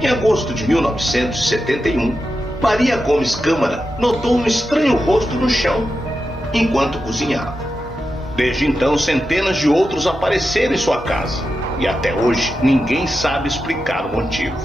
Em agosto de 1971, Maria Gomes Câmara notou um estranho rosto no chão enquanto cozinhava. Desde então, centenas de outros apareceram em sua casa e até hoje ninguém sabe explicar o motivo.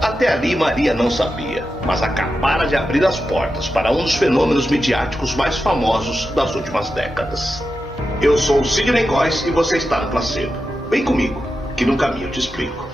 Até ali Maria não sabia, mas acabara de abrir as portas para um dos fenômenos midiáticos mais famosos das últimas décadas. Eu sou o Sidney Góes e você está no Placebo. Vem comigo, que no caminho eu te explico.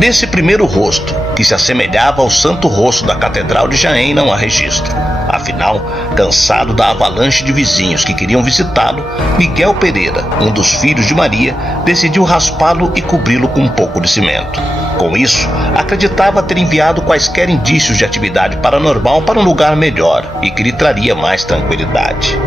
Desse primeiro rosto, que se assemelhava ao santo rosto da Catedral de Jaém, não há registro. Afinal, cansado da avalanche de vizinhos que queriam visitá-lo, Miguel Pereira, um dos filhos de Maria, decidiu raspá-lo e cobri-lo com um pouco de cimento. Com isso, acreditava ter enviado quaisquer indícios de atividade paranormal para um lugar melhor e que lhe traria mais tranquilidade.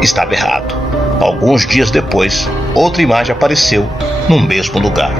Estava errado. Alguns dias depois, outra imagem apareceu no mesmo lugar.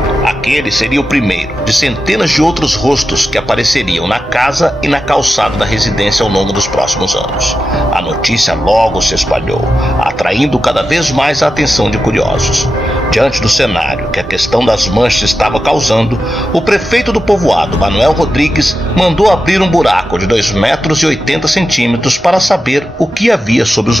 Aquele seria o primeiro de centenas de outros rostos que apareceriam na casa e na calçada da residência ao longo dos próximos anos. A notícia logo se espalhou, atraindo cada vez mais a atenção de curiosos. Diante do cenário que a questão das manchas estava causando, o prefeito do povoado, Manuel Rodrigues, mandou abrir um buraco de 2 metros e 80 centímetros para saber o que havia sob os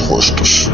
rostos.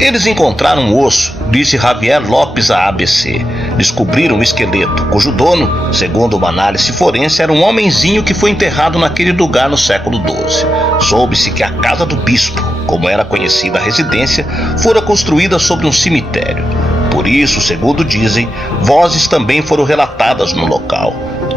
Eles encontraram um osso, disse Javier Lopes à ABC. Descobriram um esqueleto, cujo dono, segundo uma análise forense, era um homenzinho que foi enterrado naquele lugar no século XII. Soube-se que a casa do bispo, como era conhecida a residência, fora construída sobre um cemitério. Por isso, segundo dizem, vozes também foram relatadas no local.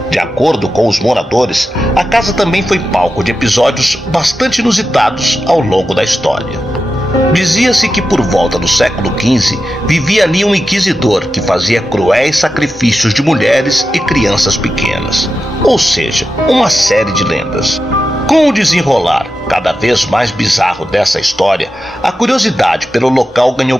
De acordo com os moradores, a casa também foi palco de episódios bastante inusitados ao longo da história. Dizia-se que por volta do século XV vivia ali um inquisidor que fazia cruéis sacrifícios de mulheres e crianças pequenas, ou seja, uma série de lendas. Com o desenrolar cada vez mais bizarro dessa história, a curiosidade pelo local ganhou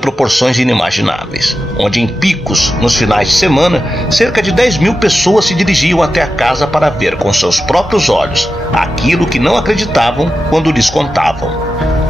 proporções inimagináveis, onde em picos, nos finais de semana, cerca de 10 mil pessoas se dirigiam até a casa para ver com seus próprios olhos aquilo que não acreditavam quando lhes contavam.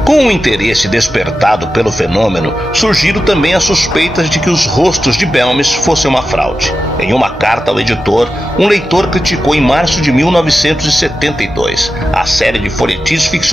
Com o interesse despertado pelo fenômeno, surgiram também as suspeitas de que os rostos de Belmes fossem uma fraude. Em uma carta ao editor, um leitor criticou em março de 1972 a série de folhetins ficcionais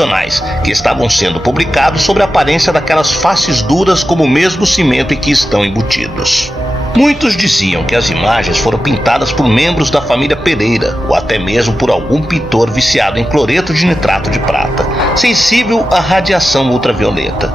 que estavam sendo publicados sobre a aparência daquelas faces duras como o mesmo cimento em que estão embutidos. Muitos diziam que as imagens foram pintadas por membros da família Pereira ou até mesmo por algum pintor viciado em cloreto de nitrato de prata, sensível à radiação ultravioleta.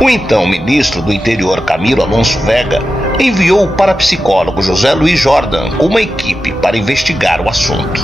O então ministro do Interior Camilo Alonso Vega enviou o parapsicólogo José Luiz Jordan com uma equipe para investigar o assunto.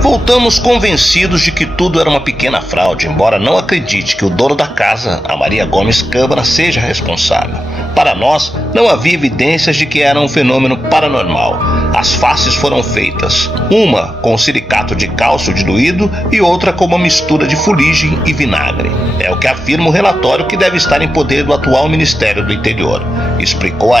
Voltamos convencidos de que tudo era uma pequena fraude, embora não acredite que o dono da casa, a Maria Gomes Câmara, seja responsável. Para nós, não havia evidências de que era um fenômeno paranormal. As faces foram feitas, uma com silicato de cálcio diluído e outra com uma mistura de fuligem e vinagre. É o que afirma o relatório que deve estar em poder do atual Ministério do Interior, explicou à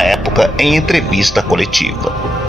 época em entrevista coletiva.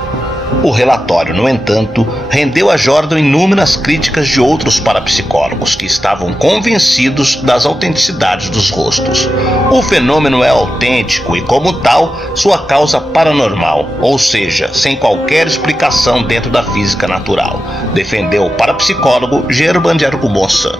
O relatório, no entanto, rendeu a Jordan inúmeras críticas de outros parapsicólogos que estavam convencidos das autenticidades dos rostos. O fenômeno é autêntico e, como tal, sua causa paranormal, ou seja, sem qualquer explicação dentro da física natural, defendeu o parapsicólogo Gerban de Argumossa.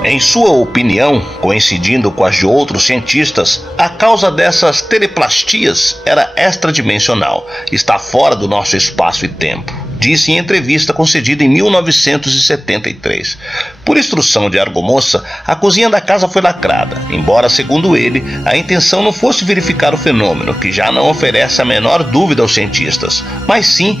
Em sua opinião, coincidindo com as de outros cientistas, a causa dessas teleplastias era extradimensional, está fora do nosso espaço e tempo. Disse em entrevista concedida em 1973. Por instrução de Argomoça, a cozinha da casa foi lacrada, embora, segundo ele, a intenção não fosse verificar o fenômeno, que já não oferece a menor dúvida aos cientistas, mas sim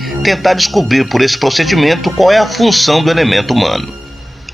tentar descobrir por esse procedimento qual é a função do elemento humano.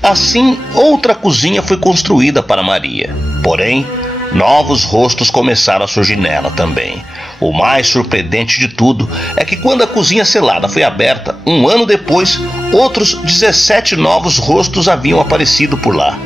Assim, outra cozinha foi construída para Maria. Porém, novos rostos começaram a surgir nela também. O mais surpreendente de tudo é que quando a cozinha selada foi aberta, um ano depois, outros 17 novos rostos haviam aparecido por lá.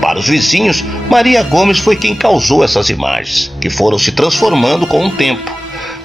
Para os vizinhos, Maria Gomes foi quem causou essas imagens, que foram se transformando com o tempo.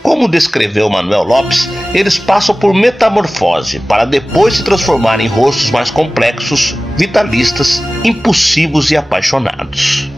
Como descreveu Manuel Lopes, eles passam por metamorfose para depois se transformar em rostos mais complexos, vitalistas, impulsivos e apaixonados.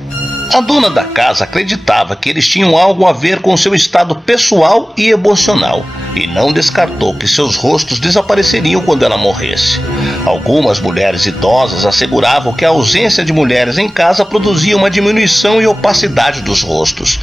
A dona da casa acreditava que eles tinham algo a ver com seu estado pessoal e emocional e não descartou que seus rostos desapareceriam quando ela morresse. Algumas mulheres idosas asseguravam que a ausência de mulheres em casa produzia uma diminuição e opacidade dos rostos.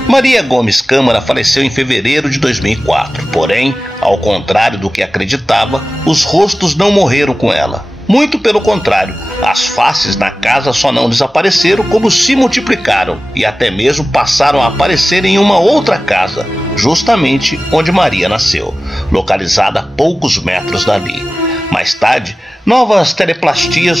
Maria Gomes Câmara faleceu em fevereiro de 2004, porém, ao contrário do que acreditava, os rostos não morreram com ela. Muito pelo contrário, as faces na casa só não desapareceram, como se multiplicaram e até mesmo passaram a aparecer em uma outra casa, justamente onde Maria nasceu, localizada a poucos metros dali. Mais tarde, novas teleplastias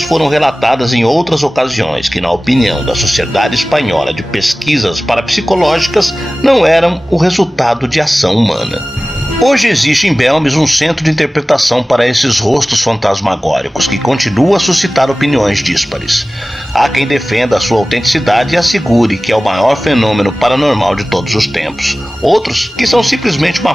foram relatadas em outras ocasiões que, na opinião da Sociedade Espanhola de Pesquisas Parapsicológicas, não eram o resultado de ação humana. Hoje existe em Belmes um centro de interpretação para esses rostos fantasmagóricos que continua a suscitar opiniões díspares. Há quem defenda a sua autenticidade e assegure que é o maior fenômeno paranormal de todos os tempos. Outros que são simplesmente uma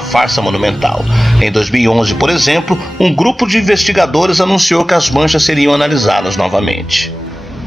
farsa monumental. Em 2011, por exemplo, um grupo de investigadores anunciou que as manchas seriam analisadas novamente.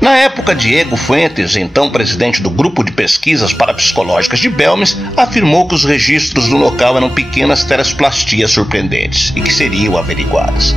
Na época, Diego Fuentes, então presidente do Grupo de Pesquisas Parapsicológicas de Belmes, afirmou que os registros do local eram pequenas telesplastias surpreendentes e que seriam averiguadas.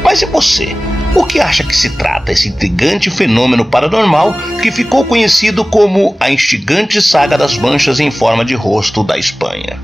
Mas e você? O que acha que se trata esse intrigante fenômeno paranormal que ficou conhecido como a instigante saga das manchas em forma de rosto da Espanha?